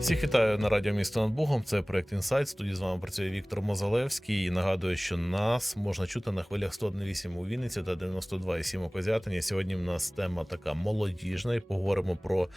Всіх вітаю на радіо місто над Богом. Це проект Інсайт. Студії з вами працює Віктор Мозалевський. І нагадую, що нас можна чути на хвилях 101.8 у Вінниці та 92.7 у Козятині. Сьогодні в нас тема така молодіжна, і поговоримо про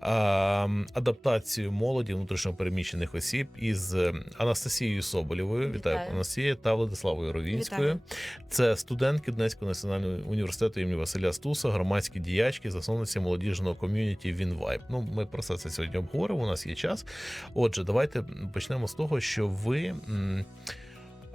а, адаптацію молоді внутрішньопереміщених осіб із Анастасією Соболєвою. Вітаю, Вітаю. Анастасія та Владиславою Ровінською. Вітаю. Це студентки Донецького національного університету імені Василя Стуса, громадські діячки, засновниці молодіжного ком'юніті Вінвайб. Ну, ми про це сьогодні обговоримо. У нас є час. Отже, давайте почнемо з того, що ви.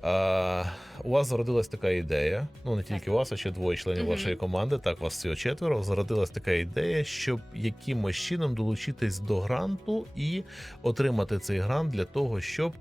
А, у вас зародилась така ідея. Ну не тільки у вас, а ще двоє членів Мгм. вашої команди. Так, вас всього четверо. Зародилась така ідея, щоб якимось чином долучитись до гранту і отримати цей грант для того, щоб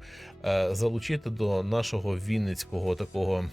е, залучити до нашого вінницького такого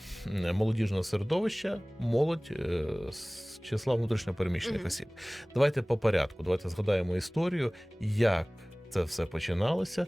молодіжного середовища молодь е, з числа внутрішньопереміщених Мгм. осіб. Давайте по порядку. Давайте згадаємо історію, як це все починалося.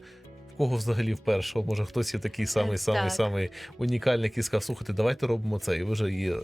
В кого взагалі вперше, може хтось є такий самий самий так. самий унікальний, який сказав, слухайте, давайте робимо це, і ви вже її е,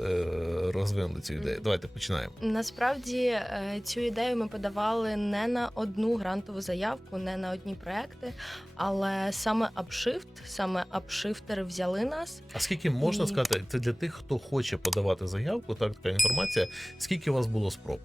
розвинули цю ідею. Давайте починаємо. Насправді е, цю ідею ми подавали не на одну грантову заявку, не на одні проекти, але саме Upshift, саме Upshifter взяли нас. А скільки можна І- сказати, це для тих, хто хоче подавати заявку, так така інформація. Скільки у вас було спроб?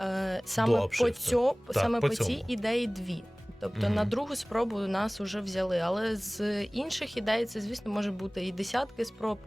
Е, Саме по, Upshifter. цьо, Так, саме по по, цьому. цій ідеї дві. Тобто на другу спробу нас вже взяли. Але з інших ідей це, звісно, може бути і десятки спроб.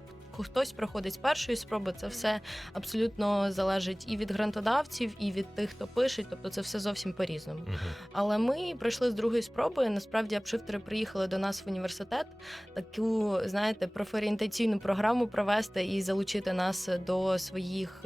Хтось проходить з першої спроби, це все абсолютно залежить і від грантодавців, і від тих, хто пише. Тобто це все зовсім по-різному. Мгм. Але ми пройшли з другої спроби. Насправді апшифтери приїхали до нас в університет, таку знаєте, профорієнтаційну програму провести і залучити нас до своїх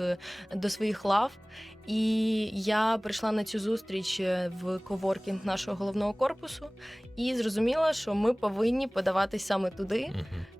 до своїх лав. І я прийшла на цю зустріч е, в коворкінг нашого головного корпусу і зрозуміла, що ми повинні подаватись саме туди.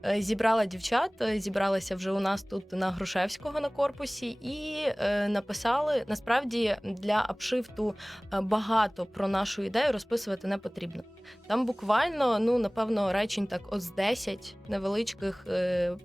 Е, Зібрала дівчат, е, зібралася вже у нас тут на Грушевського на корпусі, і е, написали насправді для апшифту багато про нашу ідею розписувати не потрібно. Там буквально, ну напевно, речень так от з 10 невеличких,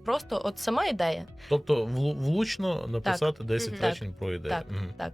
просто от сама ідея. Тобто влу- влучно написати 10 Мгм. речень про ідею. Так. Мгм. Так,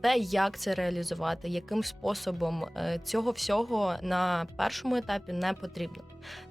те, як це реалізувати, яким способом цього всього на першому етапі не потрібно.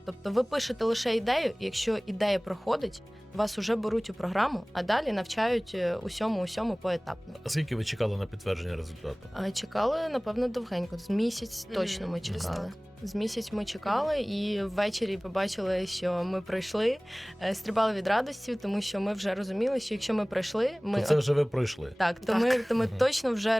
Тобто, ви пишете лише ідею, і якщо ідея проходить, вас уже беруть у програму, а далі навчають е, усьому усьому поетапно. А скільки ви чекали на підтвердження результату? Чекали, напевно, довгенько. З місяць точно ми чекали. так. З місяць ми чекали, і ввечері побачили, що ми пройшли, е, стрибали від радості, тому що ми вже розуміли, що якщо ми пройшли, ми То це вже ви пройшли. так, то Так. ми то ми Мгм. точно вже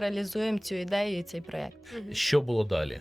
реалізуємо цю ідею і цей проект. Що було далі?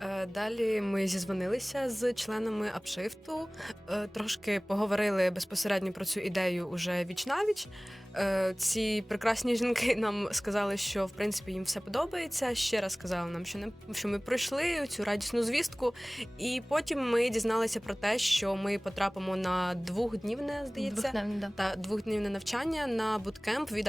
Е, Далі ми зізвонилися з членами апшифту, е, трошки поговорили безпосередньо про цю ідею уже віч навіч. Е, Ці прекрасні жінки нам сказали, що в принципі їм все подобається. Ще раз сказали нам, що не що ми пройшли цю радісну звістку. І потім ми дізналися про те, що ми потрапимо на двохднівне, здається, Двохневний, да. та двохднівне навчання на буткемп від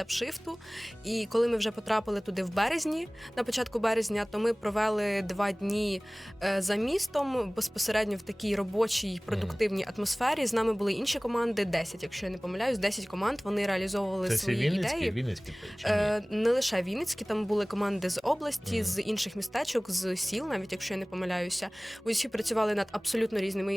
апшифту. І коли ми вже потрапили туди в березні, на початку березня, то ми провели два дні е, за містом безпосередньо в такій робочій продуктивній атмосфері. З нами були інші команди, 10, якщо я не помиляюсь, 10 команд. Вони реалізовували Це всі свої Вінницькі? ідеї. Вінницькі? Е, не лише Вінницькі, там були команди з області, mm. з інших містечок, з сіл, навіть якщо я не помиляюся. Усі працювали над абсолютно різними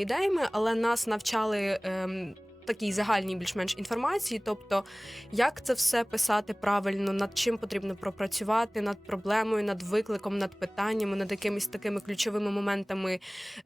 ідеями, але нас навчали. Ем, Такій загальній більш-менш інформації, тобто як це все писати правильно, над чим потрібно пропрацювати, над проблемою, над викликом, над питаннями, над якимись такими ключовими моментами,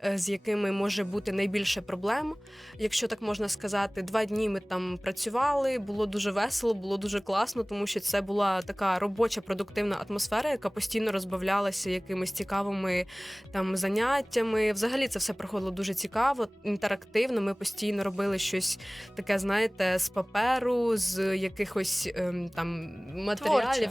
е, з якими може бути найбільше проблем, якщо так можна сказати. Два дні ми там працювали, було дуже весело, було дуже класно, тому що це була така робоча продуктивна атмосфера, яка постійно розбавлялася якимись цікавими там заняттями. Взагалі це все проходило дуже цікаво, інтерактивно. Ми постійно робили щось таке, знаєте, з паперу, з якихось ем, там матеріалів. Творче.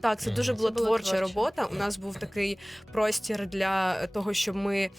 Так, це дуже Це була творча робота. У нас був такий простір для того, щоб ми.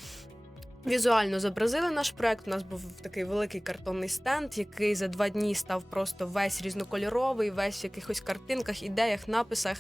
Візуально зобразили наш проект. У нас був такий великий картонний стенд, який за два дні став просто весь різнокольоровий, весь в якихось картинках, ідеях, написах.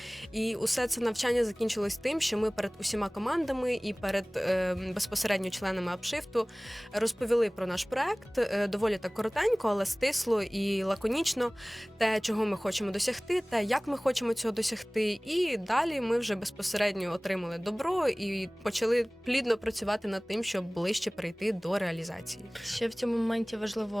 І усе це навчання закінчилось тим, що ми перед усіма командами і перед е, безпосередньо членами апшифту розповіли про наш проект е, доволі так коротенько, але стисло і лаконічно. Те, чого ми хочемо досягти, те, як ми хочемо цього досягти. І далі ми вже безпосередньо отримали добро і почали плідно працювати над тим, щоб ближче прийти до реалізації. Ще в цьому моменті важливо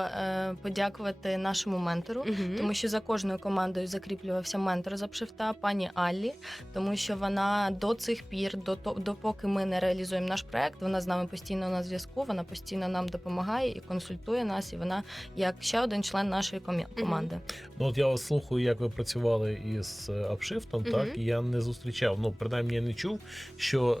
е, подякувати нашому ментору. Тому що за кожною командою закріплювався ментор з апшифта, пані Аллі, тому що вона до цих пір, до то- допоки ми не реалізуємо наш проект, вона з нами постійно на зв'язку, вона постійно нам допомагає і консультує нас, і вона як ще один член нашої команди. Ну от я вас слухаю, як ви працювали із е, апшифтом, так і я не зустрічав. Ну принаймні я не чув, що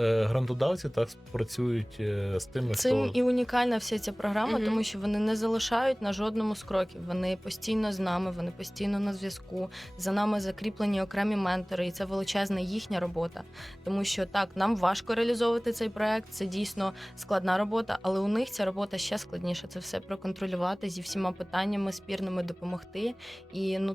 е, грантодавці так працюють е, з тими, Цим хто і унікальна вся ця програма, Мгм. тому що вони не залишають на жодному з кроків. Вони постійно з нами, вони постійно на зв'язку. За нами закріплені окремі ментори, і це величезна їхня робота. Тому що так, нам важко реалізовувати цей проект. Це дійсно складна робота, але у них ця робота ще складніша. Це все проконтролювати зі всіма питаннями спірними допомогти. І ну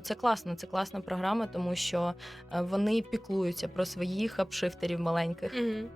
це класно, це класна програма, тому що е, вони піклуються про своїх апшифтерів маленьких. Мгм.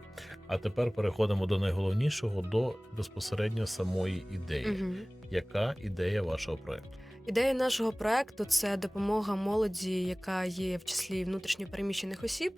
А тепер переходимо до найголовнішого до безпосередньо самої ідеї. Угу. Яка ідея вашого проекту? Ідея нашого проекту це допомога молоді, яка є в числі внутрішньопереміщених осіб,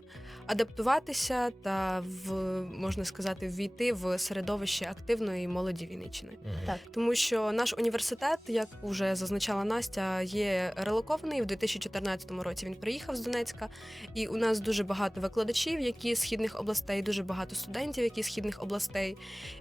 адаптуватися та в можна сказати ввійти в середовище активної молоді Вінниччини. Так. Тому що наш університет, як вже зазначала Настя, є релокований в 2014 році. Він приїхав з Донецька, і у нас дуже багато викладачів, які з східних областей, дуже багато студентів, які з східних областей.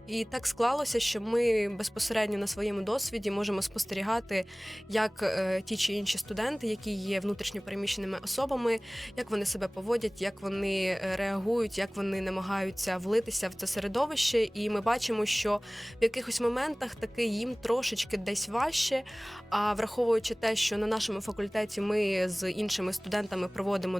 І так склалося, що ми безпосередньо на своєму досвіді можемо спостерігати, як е, ті чи інші студенти, які є внутрішньо переміщеними особами, як вони себе поводять, як вони реагують, як вони намагаються влитися в це середовище. І ми бачимо, що в якихось моментах таки їм трошечки десь важче. А враховуючи те, що на нашому факультеті ми з іншими студентами проводимо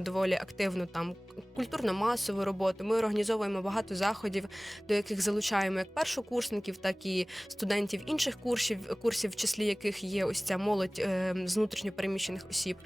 доволі активну там культурно-масову роботу. Ми організовуємо багато заходів, до яких залучаємо як першокурсників, так і студентів інших курсів, курсів, в числі яких є ось ця молодь е, з внутрішньопереміщених осіб.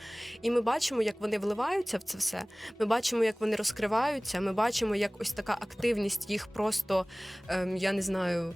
І ми бачимо, як вони вливаються в це все. Ми бачимо, як вони розкриваються. Ми бачимо, як ось така активність їх просто ем, я не знаю.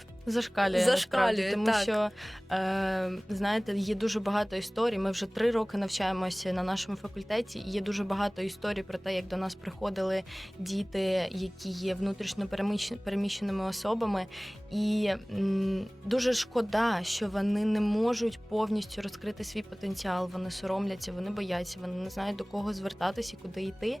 Зашкалює, Зашкалює, тому так. що е, знаєте, є дуже багато історій. Ми вже три роки навчаємося на нашому факультеті. і Є дуже багато історій про те, як до нас приходили діти, які є внутрішньо переміщ- переміщеними особами, і м, дуже шкода, що вони не можуть повністю розкрити свій потенціал. Вони соромляться, вони бояться, вони не знають до кого звертатися і куди йти.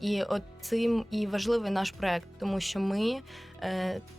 І от цим і важливий наш проект, тому що ми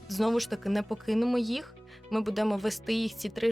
знову ж таки не покинемо їх. Ми будемо вести їх ці три,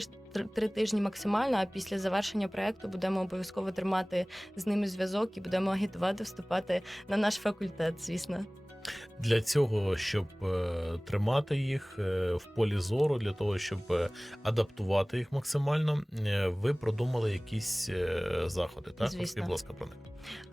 три тижні максимально. А після завершення проекту будемо обов'язково тримати з ними зв'язок і будемо агітувати вступати на наш факультет. Звісно, Для цього, щоб е, тримати їх е, в полі зору, для того, щоб е, адаптувати їх максимально, е, ви продумали якісь е, заходи. Так, Звісно. Будь ласка, про них.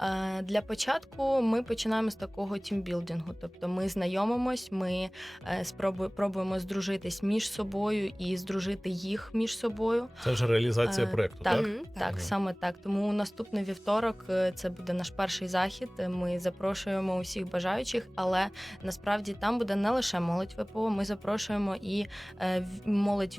Е, Для початку ми починаємо з такого тімбілдингу. Тобто ми знайомимось, ми е, спробу- пробуємо здружитись між собою і здружити їх між собою. Це вже реалізація Е, проекту, так. так? Так, Мгм. саме так. Тому наступний вівторок це буде наш перший захід. Ми запрошуємо усіх бажаючих, але насправді там буде не лише молодь ВПО. Ми запрошуємо і е, молодь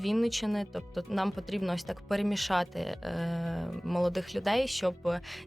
Вінничини. Тобто нам потрібно ось так перемішати е, молодих людей, щоб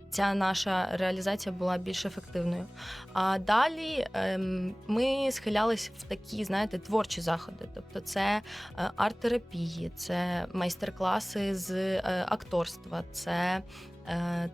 ця наша реалізація була більш ефективною. А далі ем, ми схилялись в такі, знаєте, творчі заходи. Тобто, це е, арт-терапії, це майстер-класи з акторства, це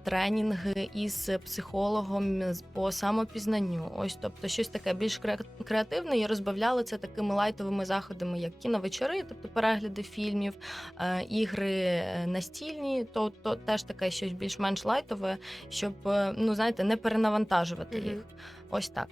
тренінги із психологом по самопізнанню. Ось, тобто, щось таке більш кре- креативне і розбавляли це такими лайтовими заходами, як кіновечори, тобто перегляди фільмів, е, ігри е, настільні, то, то теж таке щось більш-менш лайтове, щоб е, ну знаєте, не перенавантажувати їх. Ось так.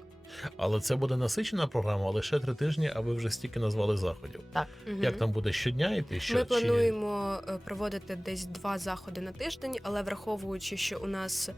Але це буде насичена програма, лише три тижні, а ви вже стільки назвали заходів. Мгм. Як там буде щодня йти? Що, Ми плануємо чи... проводити десь два заходи на тиждень, але враховуючи, що у нас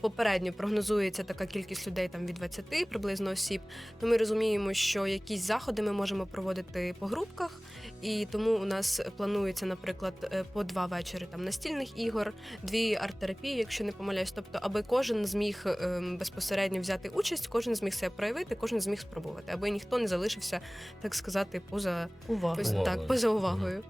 попередньо прогнозується така кількість людей там від 20 приблизно осіб, то ми розуміємо, що якісь заходи ми можемо проводити по групках, і тому у нас планується, наприклад, е, по два вечори там настільних ігор, дві арт-терапії, якщо не помиляюсь. Тобто, аби кожен зміг ем, безпосередньо взяти участь, кожен зміг себе проявити, кожен зміг спробувати, аби ніхто не залишився, так сказати, поза ось Увагою. так, поза увагою.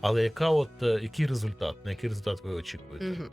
Але яка от е, який результат? На який результат ви очікуєте? Мгм.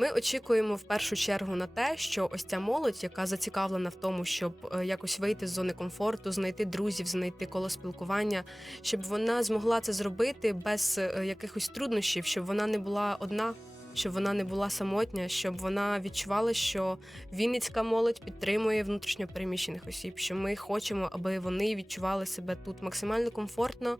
Ми очікуємо в першу чергу на те, що ось ця молодь, яка зацікавлена в тому, щоб е, якось вийти з зони комфорту, знайти друзів, знайти коло спілкування, щоб вона змогла це зробити без е, якихось труднощів, щоб вона не була одна. Щоб вона не була самотня, щоб вона відчувала, що Вінницька молодь підтримує внутрішньо переміщених осіб. Що ми хочемо, аби вони відчували себе тут максимально комфортно,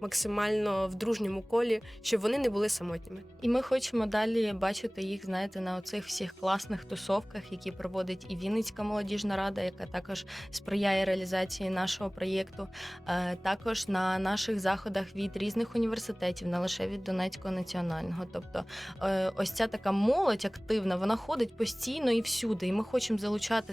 максимально в дружньому колі, щоб вони не були самотніми. І ми хочемо далі бачити їх, знаєте, на оцих всіх класних тусовках, які проводить і Вінницька молодіжна рада, яка також сприяє реалізації нашого проєкту. Е, Також на наших заходах від різних університетів, не лише від Донецького національного. Тобто, е, ось ця така молодь активна, вона ходить постійно і всюди. І ми хочемо залучати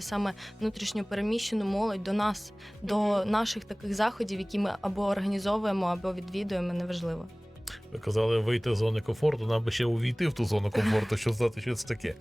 саме внутрішньо переміщену молодь до нас, до наших таких заходів, які ми або організовуємо, або відвідуємо, неважливо. Казали вийти з зони комфорту, нам би ще увійти в ту зону комфорту, щоб знати, що це таке.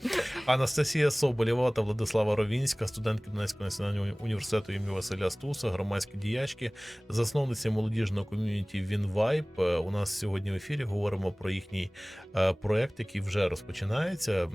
Анастасія Соболєва та Владислава Ровінська, студентки Донецького національного університету імені Василя Стуса, громадські діячки, засновниці молодіжного ком'юніті Вінвайп. Е, У нас сьогодні в ефірі говоримо про їхній е, проект, який вже розпочинається,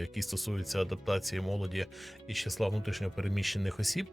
який стосується адаптації молоді із числа внутрішньо переміщених осіб.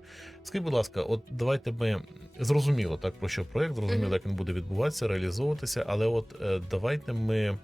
Скажіть, будь ласка, от давайте ми зрозуміло так про що проект, зрозуміло, як він буде відбуватися, реалізовуватися. Але от е, давайте ми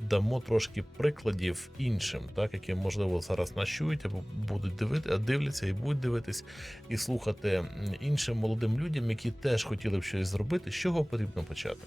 дамо трошки прикладів іншим, так які можливо зараз нас чують або будуть дивити, дивляться і будуть дивитись і слухати іншим молодим людям, які теж хотіли б щось зробити. З чого потрібно почати?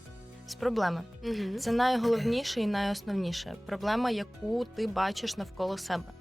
З проблеми. Угу. Це найголовніше і найосновніше проблема, яку ти бачиш навколо себе.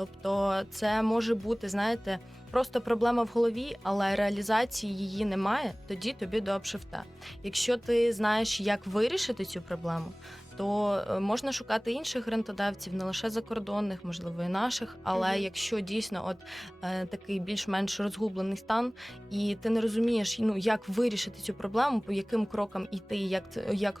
Тобто, це може бути, знаєте, просто проблема в голові, але реалізації її немає, тоді тобі до обшифта. Якщо ти знаєш, як вирішити цю проблему, то е, можна шукати інших грантодавців, не лише закордонних, можливо, і наших. Але Мгм. якщо дійсно от е, такий більш-менш розгублений стан, і ти не розумієш, ну як вирішити цю проблему, по яким крокам іти, як як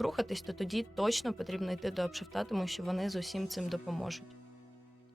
рухатись, то тоді точно потрібно йти до обшифта, тому що вони з усім цим допоможуть.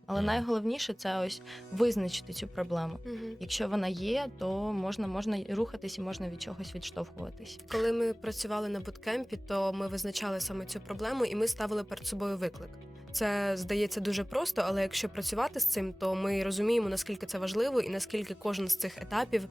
Але Мгм. найголовніше це ось визначити цю проблему. Угу. Якщо вона є, то можна можна й рухатись і можна від чогось відштовхуватись. Коли ми працювали на буткемпі, то ми визначали саме цю проблему і ми ставили перед собою виклик. Це здається дуже просто, але якщо працювати з цим, то ми розуміємо, наскільки це важливо і наскільки кожен з цих етапів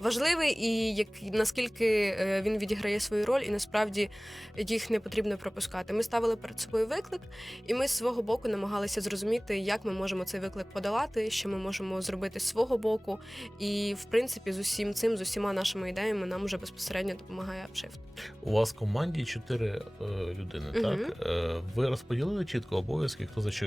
важливий, і як наскільки е, він відіграє свою роль, і насправді їх не потрібно пропускати. Ми ставили перед собою виклик, і ми з свого боку намагалися зрозуміти, як ми можемо цей виклик подолати, що ми можемо зробити з свого боку. І в принципі, з усім цим, з усіма нашими ідеями, нам вже безпосередньо допомагає апшифт. У вас в команді чотири е, людини, Мгм. так? Е, ви розподілили чітко обов'язки, хто за що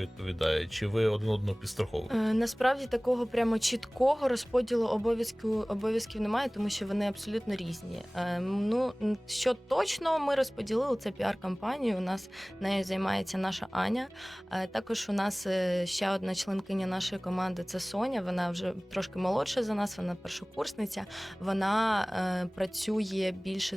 відповідає, чи ви один одного підстраховуєте? Е, Насправді такого прямо чіткого розподілу обов'язків обов'язків немає, тому що вони абсолютно різні. Е, Ну що точно ми розподілили, це піар-кампанію. У нас нею займається наша Аня. Е, Також у нас е, ще одна членкиня нашої команди це Соня. Вона вже трошки молодша за нас, вона першокурсниця. Вона працює більше,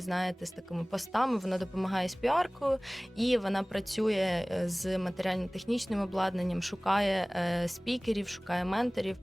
знаєте, з такими постами. Вона допомагає з піаркою, і вона працює з матеріально-технічним обладнанням, шукає спікерів, шукає менторів.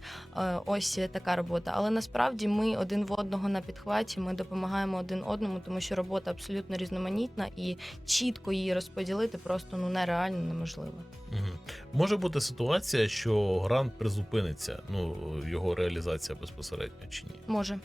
Ось така робота. Але насправді ми один в одного на підхваті. Ми допомагаємо один одному, тому що робота абсолютно різноманітна і чітко її розподілити просто ну нереально неможливо. Мгм. Може бути ситуація, що грант призупиниться, ну його реалізація безпосередньо чи ні? Може.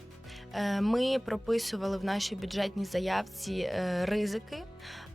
Е, Ми прописували в нашій бюджетній заявці е, ризики,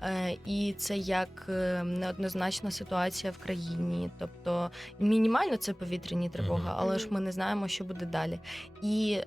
е, і це як неоднозначна ситуація в країні. Тобто мінімально це повітряні тривоги, але ж ми не знаємо, що буде далі. І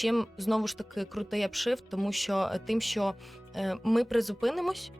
чим знову ж таки крутий апшифт, тому що е, тим, що е, ми призупинимось.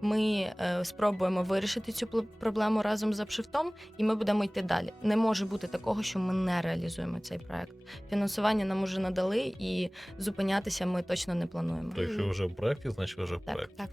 Ми е, спробуємо вирішити цю проблему разом з апшифтом, і ми будемо йти далі. Не може бути такого, що ми не реалізуємо цей проект. Фінансування нам уже надали, і зупинятися ми точно не плануємо. То якщо ви вже в проєкті, значить ви вже в Так, проєкті. Так.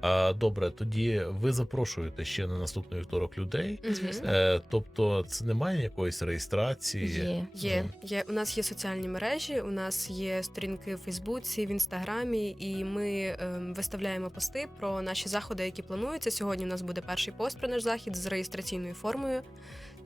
А, добре, тоді ви запрошуєте ще на наступний вівторок людей. Звісно. Е, тобто, це немає якоїсь реєстрації. Є. Є, є. У нас є соціальні мережі, у нас є сторінки в Фейсбуці, в інстаграмі, і ми ем, виставляємо пости про наші заходи, які плануються. Сьогодні у нас буде перший пост про наш захід з реєстраційною формою.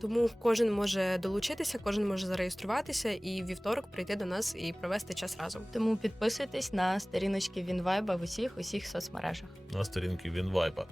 Тому кожен може долучитися, кожен може зареєструватися і в вівторок прийти до нас і провести час разом. Тому підписуйтесь на сторіночки Вінвайба в усіх усіх соцмережах. на сторінки Вінвайба.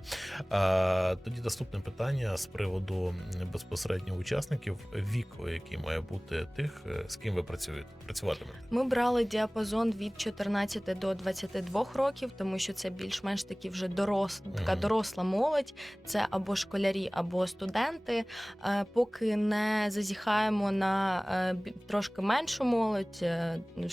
А, тоді наступне питання з приводу безпосередньо учасників віку, який має бути тих, е, з ким ви працюєте, працюватимете. Ми брали діапазон від 14 до 22 років, тому що це більш-менш такі вже дорос, така доросла молодь. Це або школярі, або студенти. Е, Поки не зазіхаємо на е, трошки меншу молодь, е,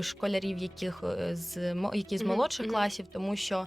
школярів, яких е, з які з молодших класів, тому що,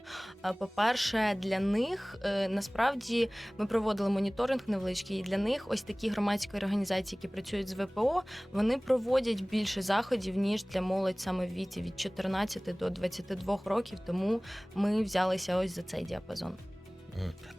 по-перше, для них насправді ми проводили моніторинг невеличкий. І для них ось такі громадські організації, які працюють з ВПО, вони проводять більше заходів ніж для молодь саме в віці від 14 до 22 років. Тому ми взялися ось за цей діапазон.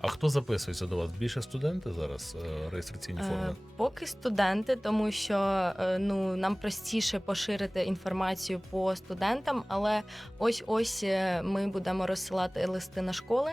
А хто записується до вас? Більше студенти зараз е, реєстраційні Е, форми? Поки студенти, тому що е, ну нам простіше поширити інформацію по студентам, але ось ось ми будемо розсилати листи на школи.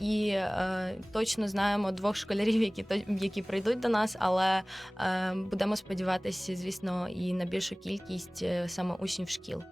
І е, точно знаємо двох школярів, які то які прийдуть до нас, але е, будемо сподіватися, звісно, і на більшу кількість саме учнів шкіл.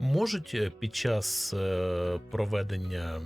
Можуть під час проведення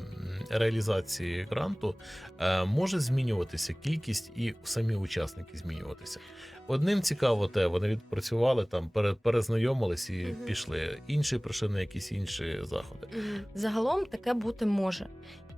реалізації гранту е, може змінюватися кількість і самі учасники змінюватися. Одним цікаво те, вони відпрацювали там, пере- перезнайомились і Мгм. пішли. Інші прийшли на якісь інші заходи. Загалом таке бути може.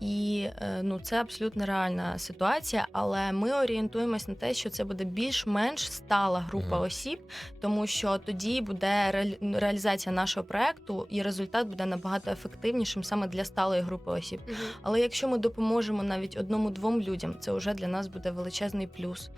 І е, ну це абсолютно реальна ситуація, але ми орієнтуємось на те, що це буде більш-менш стала група Мгм. осіб, тому що тоді буде реалі- реалізація нашого проекту, і результат буде набагато ефективнішим саме для сталої групи осіб. Але якщо ми допоможемо навіть одному-двом людям, це вже для нас буде величезний плюс.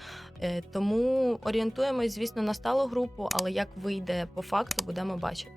Е, Тому орієнтуємось, звісно, на сталу групу, але як вийде по факту, будемо бачити.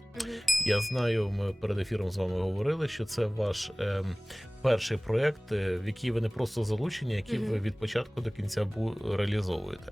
Я знаю, ми перед ефіром з вами говорили, що це ваш ем, перший проєкт, е, в який ви не просто залучені, який ви від початку до кінця бу- реалізовуєте.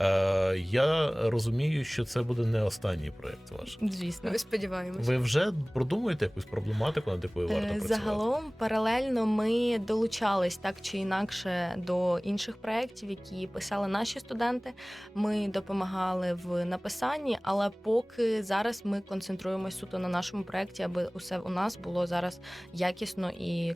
Е, я розумію, що це буде не останній проєкт ваш. Звісно. Ми сподіваємося. Ви вже продумуєте якусь проблематику, над якою варто Е, працювати? Загалом паралельно ми долучались так чи інакше до інших проєктів, які писали наші студенти. Ми допомагали в написанні, але поки зараз ми концентруємось суто на нашому проєкті, аби усе у нас було зараз якісно і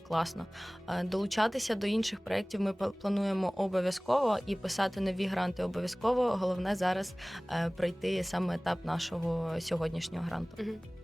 класно. Е, Долучатися до інших проєктів ми плануємо обов'язково і писати нові гранти обов'язково. Головне зараз е, пройти саме етап нашого сьогоднішнього гранту.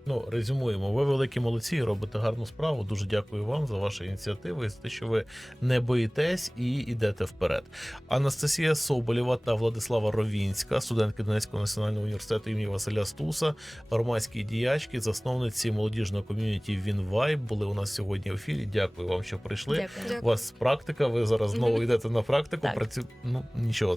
Ну, резюмуємо. Ви великі молодці, робите гарну справу. Дуже дякую вам за ваші ініціативи і за те, що ви не боїтесь і йдете вперед. Анастасія Соболєва та Владислава Ровінська, студентки Донецького національного університету імені Василя Стуса, громадські діячки, засновниці молодіжного ком'юніті Вінвайб були у нас сьогодні в ефірі. Дякую вам, що прийшли. Дякую. Дякую. У вас практика, ви зараз знову йдете на практику. Працю... Ну нічого,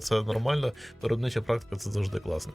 це нормально. Виробнича практика це завжди класно.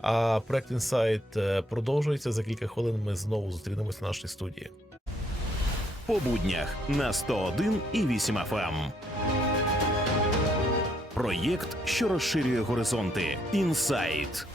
А проект інсайт продовжується за кілька хвилин. Ми знову зустрінемось в нашій студії. по буднях на 101 і 8 FM. Проєкт, що розширює горизонти. Інсайт.